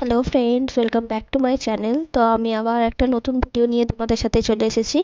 Hello friends welcome back to my channel তো আমি আবার একটা নতুন ভিডিও নিয়ে তোমাদের সাথে চলে এসেছি।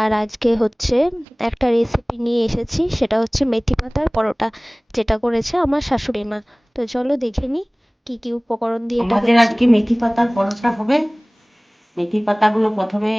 আর আজকে হচ্ছে একটা রেসিপি নিয়ে এসেছি সেটা হচ্ছে মেথি পাতার পরোটা যেটা করেছে আমার শাশুড়ি মা। তো চলো দেখে নিই কী কী উপকরণ দিয়ে এটা আমাদের আজকে মেথি পাতার পরোটা হবে। মেথি পাতাগুলো প্রথমে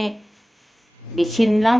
বেছে নিলাম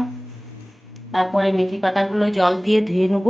তারপরে মেথি পাতাগুলো জল দিয়ে ধুয়ে নেব।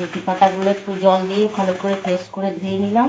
মেথি পাতাগুলো একটু জল দিয়ে ভালো করে ফ্রেশ করে ধুয়ে নিলাম।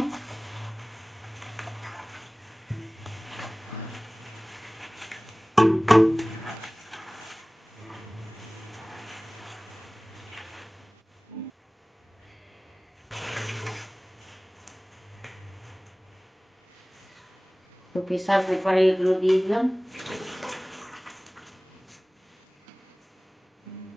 তো কুকারে এগুলো দিয়ে দিলাম।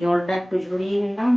জলটা একটু ঝরিয়ে নিলাম।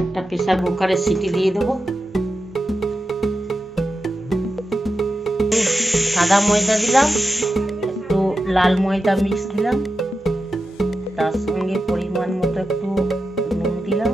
একটা প্রেসার কুকারে সিটি দিয়ে দেবো। সাদা ময়দা দিলাম, একটু লাল ময়দা মিক্স দিলাম, তার সঙ্গে পরিমাণ মতো একটু নুন দিলাম।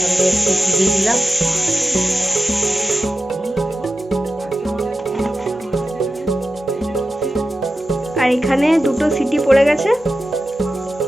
সঙ্গে একটু দিলাম। এখানে দুটো সিটি পড়ে গেছে।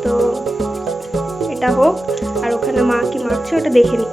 তো এটা হোক, আর ওখানে মা কি মারছে ওটা দেখে নি।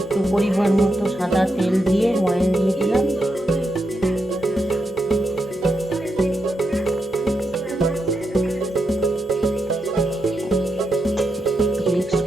একটু পরিমাণ মতো সাদা তেল দিয়ে ময়ান দিয়ে দিলাম।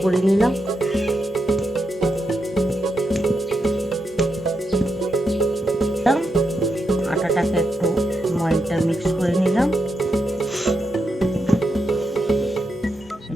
করে নিলাম।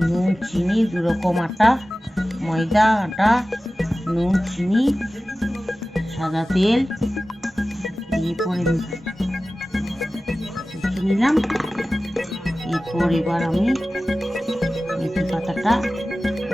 নুন, চিনি দু রকম আটা, ময়দা, আটা, নুন, চিনি, সাদা তেল দিয়ে পরে নিলাম। এরপর এবার আমি মেথি পাতাটা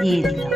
দিয়ে দিলাম।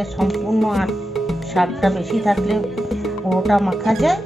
এটাতে সম্পূর্ণ আর স্বাদটা বেশি থাকলে পুরোটা মাখা যায়,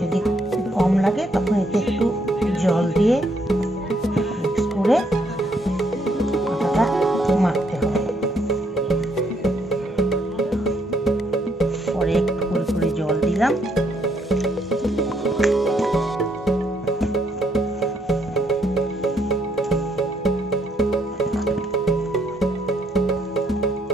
যদি কম লাগে তখন এতে একটু জল দিয়ে মিক্স করে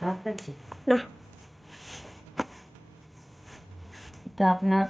একটা না। এটা আপনার,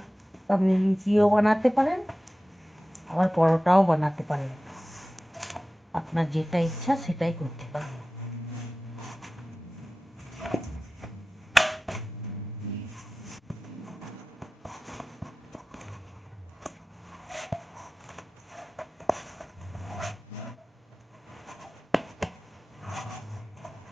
আপনি লুচিও বানাতে পারেন, আবার পরোটাও বানাতে পারেন। আপনার যেটা ইচ্ছা সেটাই করতে পারেন।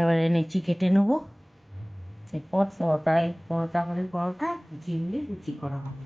এবারে নেচি কেটে নেব। এরপর পরোটায়, পরোটা করে পরোটা লুচি হলে লুচি করা হবে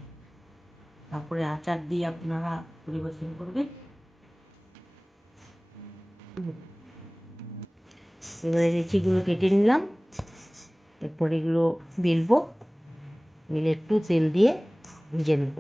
তারপরে আচার দিয়ে আপনারা পরিবেশন করবেন। এবারে লেচিগুলো কেটে নিলাম। এরপর এগুলো বেলবো। বেলে একটু তেল দিয়ে ভেজে নেব।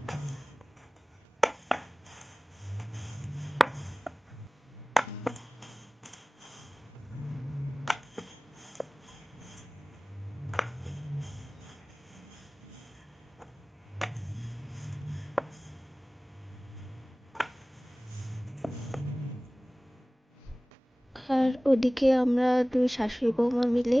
আর ওদিকে আমরা দুই শাশুড়ি বৌমা মিলে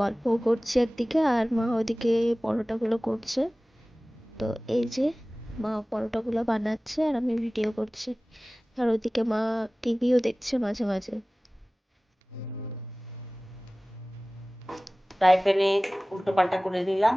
গল্প করছি একদিকে আর মা ওদিকে পরোটাগুলো করছে। তো এই যে মা পরোটাগুলো বানাচ্ছে আর আমি ভিডিও করছি। আর ওদিকে মা টিভিও দেখছে মাঝে মাঝে। ফ্রাই প্যানে উল্টো পাল্টা করে দিলাম।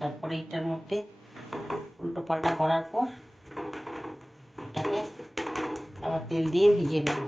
তারপরে এটার মধ্যে উল্টো পাল্টা করার পর এটাকে আবার তেল দিয়ে ভিজে নেব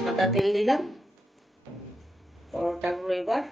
সাদা তেল দিলাম পরোটাগুলো এবার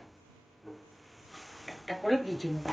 একটা করে ভেজে নেব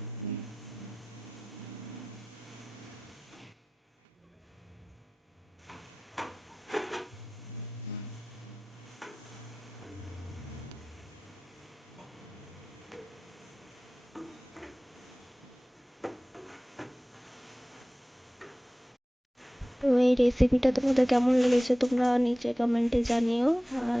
তো এই রেসিপিটা তোমাদের কেমন লেগেছে তোমরা নিচে কমেন্টে জানিও। আর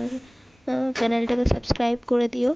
চ্যানেলটাকে সাবস্ক্রাইব করে দিও।